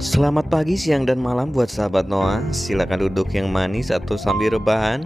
Selamat pagi, siang, dan malam buat sahabat Noah. Silakan duduk yang manis atau sambil rebahan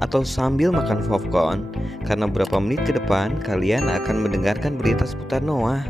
atau sambil makan popcorn karena beberapa menit ke depan kalian akan mendengarkan berita seputar Noah.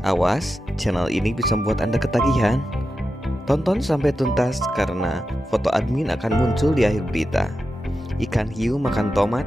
Awas, channel ini bisa membuat Anda ketagihan. Tonton sampai tuntas karena foto admin akan muncul di akhir berita. Ikan hiu makan tomat,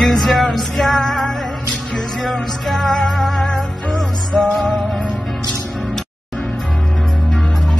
Cause you're a sky, cause you're a sky full of stars.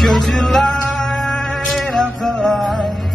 Cause you light up the light.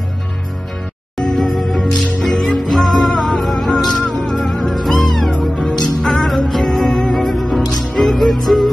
I don't care if you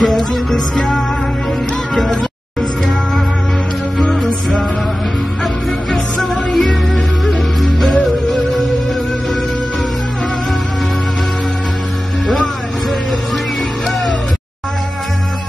Cause in the sky, cause in the sky, sun, I think I saw you. Go!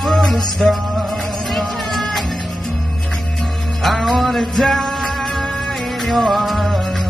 Full of stars. I wanna die in your arms.